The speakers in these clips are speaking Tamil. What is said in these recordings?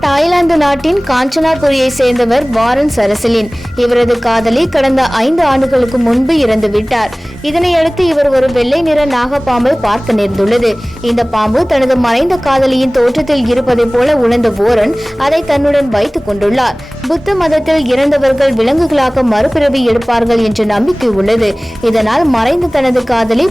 தாய்லாந்து நாட்டின் காஞ்சனாபுரியை சேர்ந்தவர் வாரன் சரசலின். இவரது காதலி கடந்த ஐந்து ஆண்டுகளுக்கு முன்பு இறந்து விட்டார். இதனையடுத்து இவர் ஒரு வெள்ளை நிற நாகப்பாம்பை பார்க்க நேர்ந்துள்ளது. இந்த பாம்பு தனது மறைந்த காதலியின் தோற்றத்தில் இருப்பதைப் போல உணர்ந்த ஓரன் அதை தன்னுடன் வைத்துக் கொண்டுள்ளார். புத்த மதத்தில் இறந்தவர்கள் விலங்குகளாக மறுபிறவி எடுப்பார்கள் என்ற நம்பிக்கை உள்ளது. இதனால் மறைந்த தனது காதலி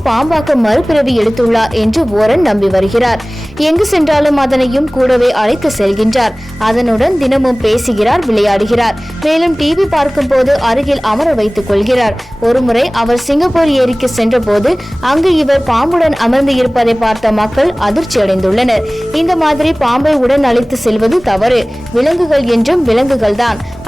பாம்பாக மறுபிறவி எடுத்துள்ளார் என்று ஓரன் நம்பி வருகிறார். எங்கு சென்றாலும் அதனையும் கூடவே அழைத்து செல்கின்றார். அதனுடன் தினமும் பேசுகிறார் விளையாடுகிறார். மேலும் டிவி பார்க்கும் போது அருகில் அமர வைத்துக் கொள்கிறார். ஒருமுறை அவர் சிங்கப்பூர் ஏரிக்கு சென்றபோது அங்கு இவர் பாம்புடன் அமர்ந்து இருப்பதை பார்த்த மக்கள் அதிர்ச்சி அடைந்துள்ளனர். இந்த மாதிரி பாம்பை உடன் அழைத்து செல்வது தவறு. விலங்குகள் என்றும் விலங்குகள் தான்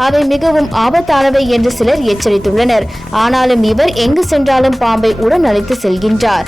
அவை மிகவும் ஆபத்தானவை என்று சிலர் எச்சரித்துள்ளனர். ஆனாலும் இவர் எங்கு சென்றாலும் பாம்பை உடன் அழைத்து செல்கின்றார்.